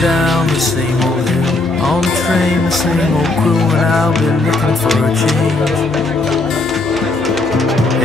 down the same old hill. On the train, the same old crew, and I'll be looking for a change.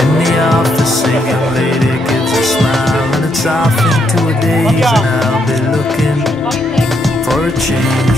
In the office, young lady gives a smile, and it's off into a daze, and I'll be looking for a change.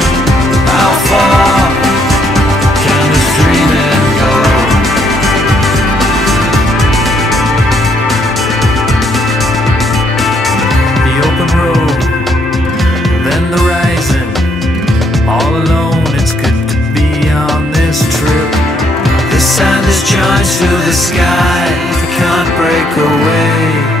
Sand is joined to the sky, we can't break away.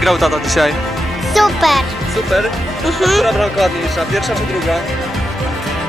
Jak grał tata dzisiaj? Super. Super. Która bramka ładniejsza? Pierwsza czy druga?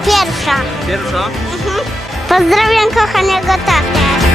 Pierwsza. Pierwsza. Pozdrawiam kochanego tatę.